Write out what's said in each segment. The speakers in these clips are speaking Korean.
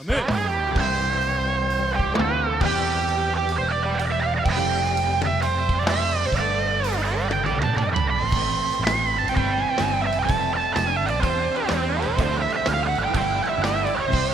아멘.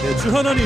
내주 하나님,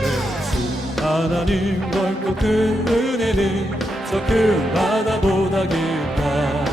내주 하나님 넓고 그 은혜는 저 큰 바다보다 길다.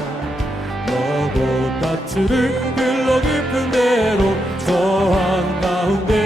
너고 따투를 흘러 깊은 대로 저 한가운데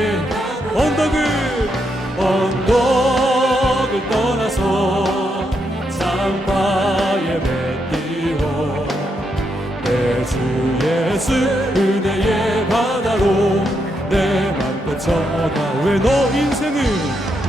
예수 은혜의 바다로 내 맘껏 쳐가 왜너 인생을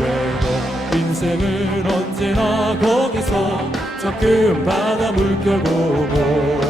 왜 너 인생을 언제나 거기서 저큰 바다 물결 보고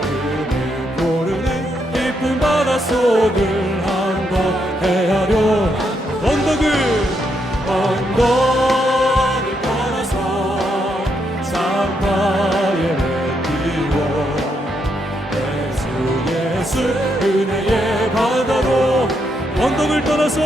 그늘 고르는 깊은 바닷속을 한번 헤아려. 언덕을 언덕 떠나서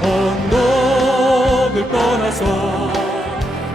언덕을 떠나서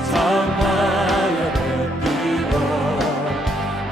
장마에 뱉기워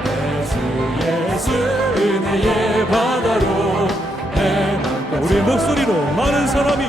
예수 예수 은혜의 바다로 우리 목소리로 많은 사람이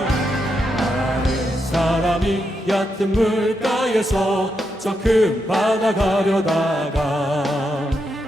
많은 사람이 얕은 물가에서 저 큰 바다 가려다가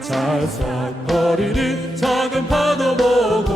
잘석거리는 작은 파도 보고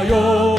약하여.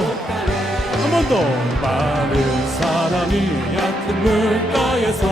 한번 더. 많은 사람이 얕은 물가에서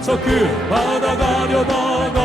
저큰 바다 가려다가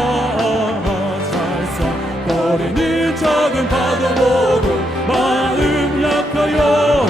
살싹거리는 작은 파도 보고 마음 약하여.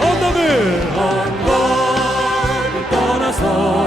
언덕을 언덕을 떠나서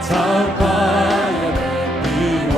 장파에 맺기워.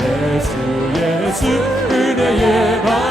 예수 예수 은혜의 바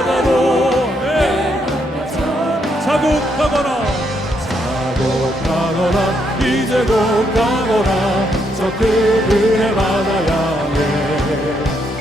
저큰 은혜 바다야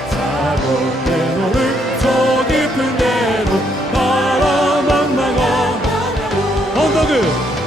자국된 오를 저 깊은 데로 바라망망한 언덕을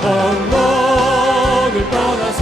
언덕을 떠나서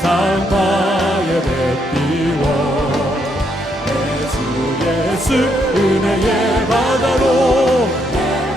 장파에 뱉기워. 예수 예수 은혜의 바다로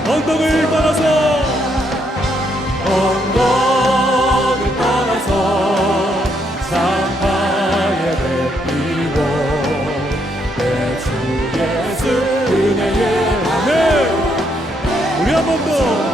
언덕을 떠나서 우리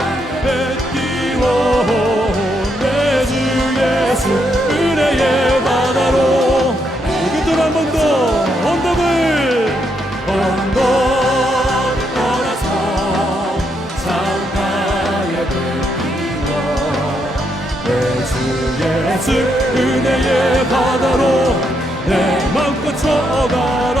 쳐가라.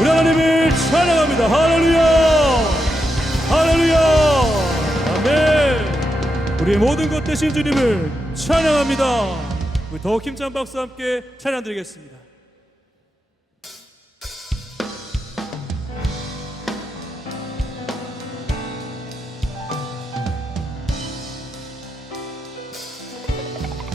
우리 하나님을 찬양합니다. 할렐루야. 할렐루야. 아멘. 우리의 모든 것 되신 주님을 찬양합니다. 우리 더 힘찬 박수와 함께 찬양 드리겠습니다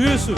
주 예수.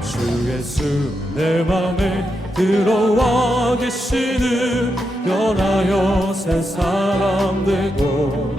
주 예수 내 맘에 들어와 계시는 변하여 새 사람 되고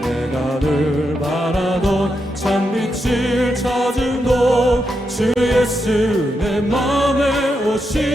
내가 늘 바라던 참빛을 찾은 동주 예수 내 맘에 오심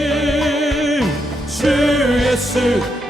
주 예수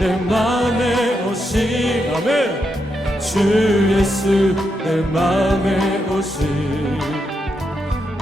내 맘에 오심 아멘. 주 예수 내 맘에 오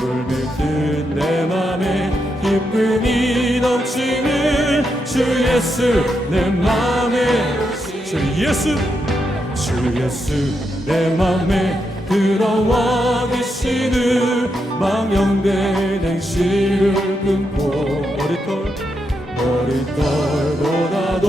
심 물밀듯 내 맘에 기쁨이 넘치는 주 예수 내 맘에. 주 예수 주 예수 내 맘에 들어와 계시는 망령된 행실을 끊고 머리털 머리털보다도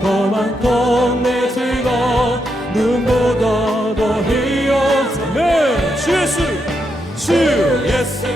더 많던 내 죄가 눈보다 더 희어서 네, 주 예수 주 예수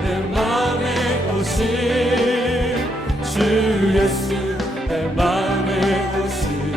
내 맘에 오신 주 예수 내 맘에 오신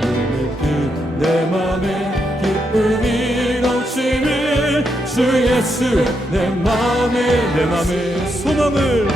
눈을 뜬내 맘에 기쁨이 넘치는 주 예수 내 맘에 내 맘의 소망을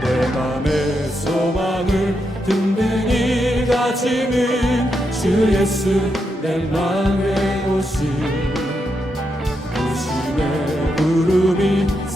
내 맘의 소망을 든든히 가지는 주 예수 내 맘에 오신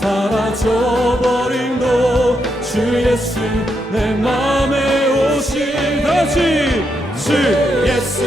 사라져버림도 주 예수 내 맘에 오신 다시. 주 예수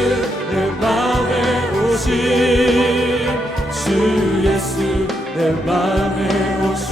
내 맘에 오신. 주 예수 내 맘에 오신.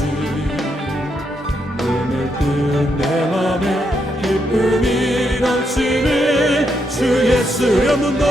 눈을 뜬 내 맘에 기쁨이 넘치는 주 예수 우리 한번더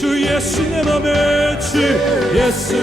주 예수 내 맘에 주 예수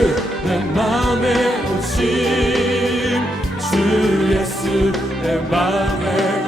내 맘에 오신 주 예수 내 맘에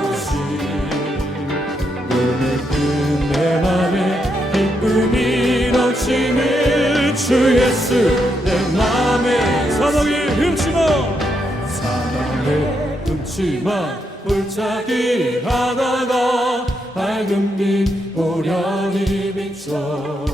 눈을 뜬내 맘에 기쁨이 넘치는 주 예수 내 맘에. 사망의 흠치마 사랑의 흠치만 골짜기 하나가 밝은 빛 오련히 비춰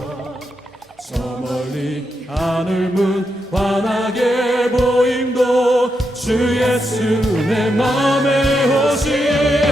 저 멀리 하늘 문 환하게 보임도 주 예수 내 맘에 오신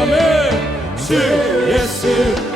아멘. 주 예수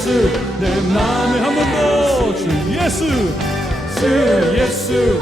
예수 내 맘에 한 번 더 주 예수 주 예수.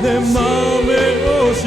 내 맘에 오신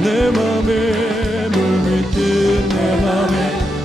내 맘에 물이 뜬내 맘에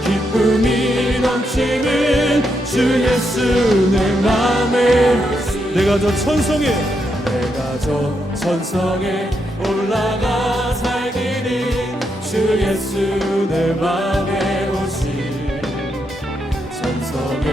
기쁨이 넘치는 주 예수 내 맘에. 내가 저 천성에 내가 저 천성에 올라가 살기는 주 예수 내 맘에 오신 천성에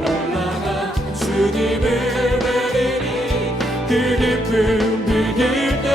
올라가 주님을 뵈리니 그 기쁨 비길 때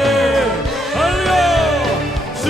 할렐루야 주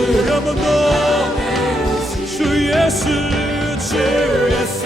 예수 한 번 더 주 예수 주 예수.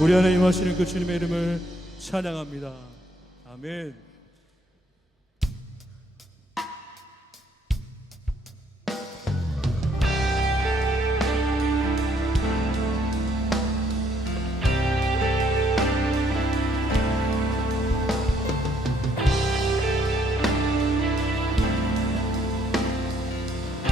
우리 안에 임하시는 그 주님의 이름을 찬양합니다. 아멘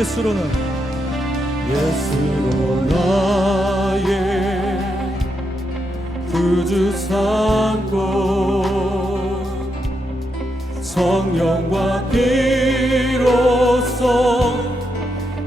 예수로는 예수로 나의 구주 삼고 성령과 비로소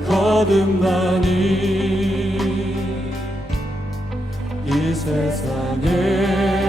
거듭나니 이 세상에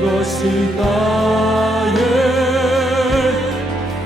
이것이 나의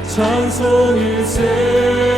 찬송일세.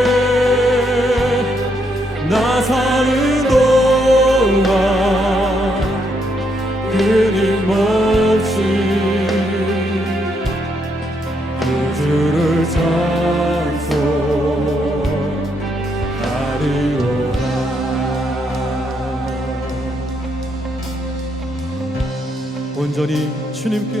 온전히 주님께.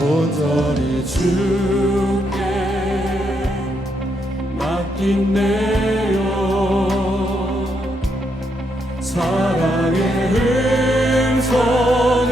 온전히 주께 맡긴내요. 사랑의 흥선을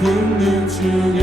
듣는 중에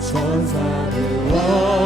천사들와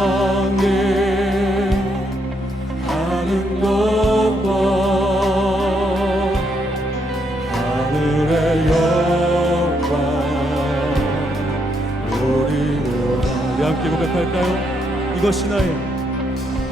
고백할까요? 이것이 나의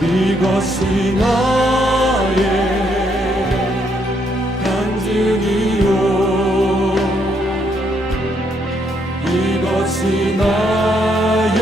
이것이 나의 간증이요 이것이 나의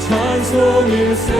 찬송일세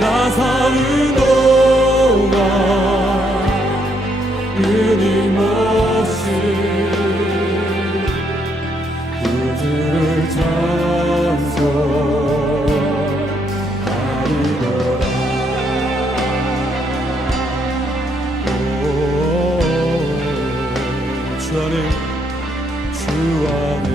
나 사는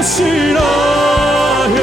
대신 나의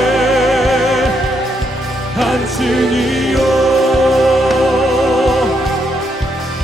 한증이요.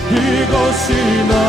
이것이 나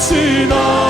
去哪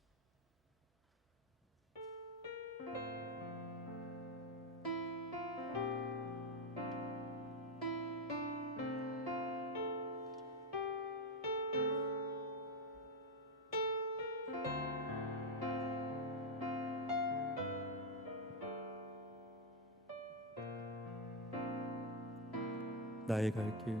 나의 갈길.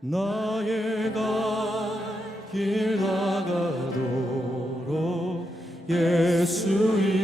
나의 갈 길 나가도록 예수의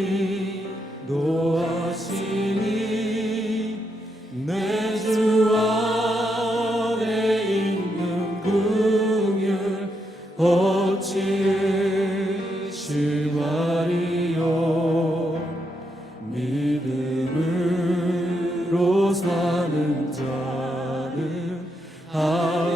love.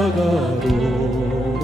나아가도록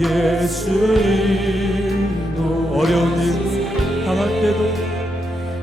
예수 인도 어려운 일 당할 때도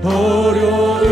어려운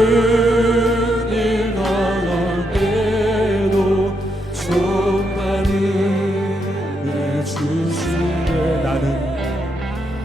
일 당할 때도 정말 을 주시네. 나는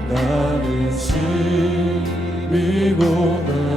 나는 심이고 나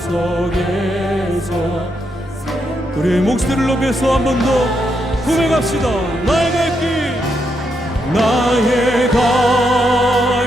속에서 우리의 목소리를 높여서 한 번더 꿈에 갑시다. 나의 갈길 나의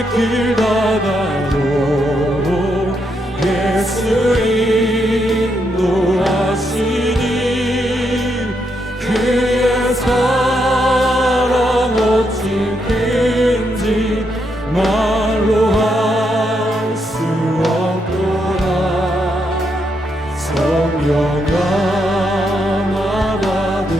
갈길 가다.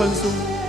나의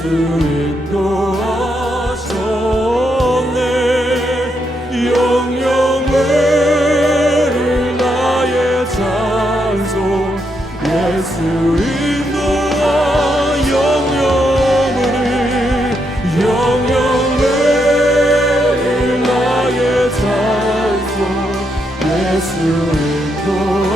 수인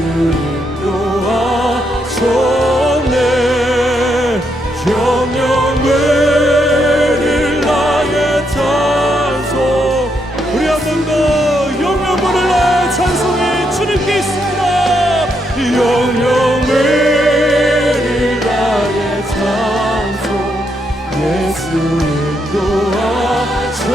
예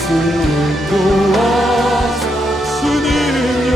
예수 인도하소서 주님은 요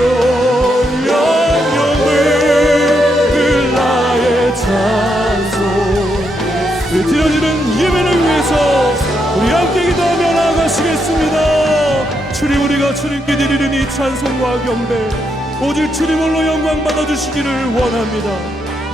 영영 베릴 나의 찬송. 드려지는 예배를 위해서 우리 함께 기도하며 나아가시겠습니다. 주님 우리가 주님께 드리는 이 찬송과 경배 오직 주님 홀로 영광 받아주시기를 원합니다.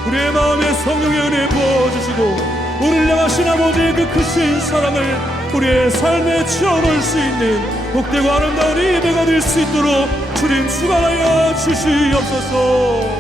우리의 마음에 성령의 은혜 부어주시고 우리를 향하신 아버지의 그 크신 사랑을 우리의 삶에 채워넣을 수 있는 복되고 아름다운 이 예배가 될 수 있도록 주님 축원하여 주시옵소서